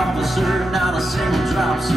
officer, not a single drop, sir.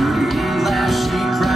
Last she cried,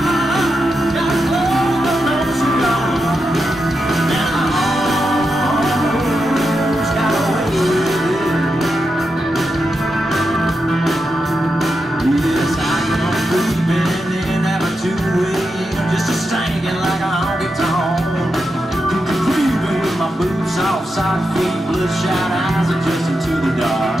my boots off, sock feet, bloodshot eyes adjusting to the dark.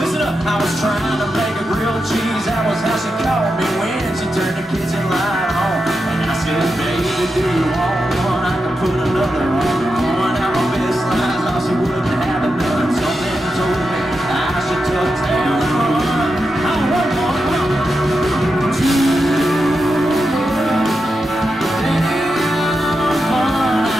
Listen up, I was trying to make a grilled cheese. That was how she called me when she turned the kitchen light on. And I said, baby, do you want one? I can put another on.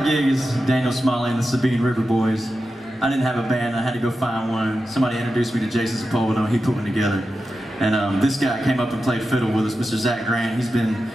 First time I got a gig is Daniel Smalley and the Sabine River Boys. I didn't have a band, I had to go find one. Somebody introduced me to Jason Sepulveda, he put one together. And um, this guy came up and played fiddle with us, Mr. Zach Grant. He's been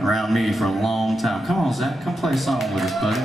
around me for a long time. Come on, Zach, come play a song with us, buddy.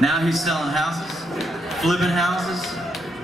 Now he's selling houses, flipping houses,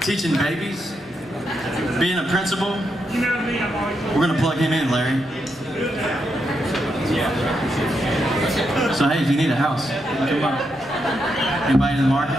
teaching babies, being a principal. We're gonna plug him in, Larry. So hey, if you need a house, come on. Anybody in the market?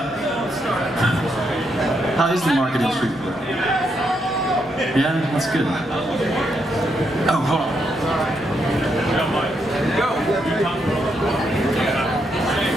How is the market in Shreveport? Yeah, that's good. Oh, hold on. Go.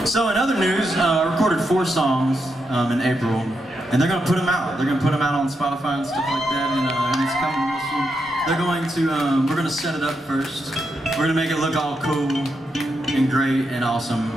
So in other news, uh, I recorded four songs um, in April, and they're gonna put them out. They're gonna put them out on Spotify and stuff like that, and, uh, and it's coming real soon. They're going to, um, we're gonna set it up first. We're gonna make it look all cool and great and awesome.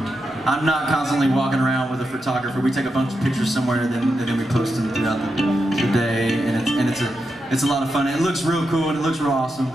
I'm not constantly walking around with a photographer. We take a bunch of pictures somewhere, and then, and then we post them throughout the, the day, and it's, and it's a, it's a lot of fun. It looks real cool and it looks real awesome,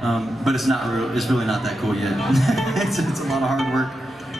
um, but it's not real. It's really not that cool yet. it's, it's a lot of hard work,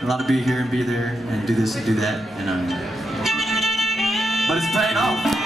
a lot of be here and be there, and do this and do that, and um, but it's paying off.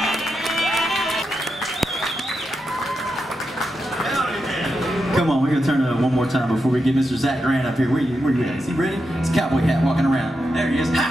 We're gonna turn it one more time before we get Mr. Zach Grant up here. Where you, where you at? Is he ready? It's a cowboy hat walking around. There he is. Ha!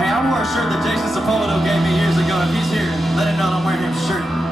Hey, I wore a shirt that Jason Sepulveda gave me years ago. If he's here, let him know I'm wearing his shirt.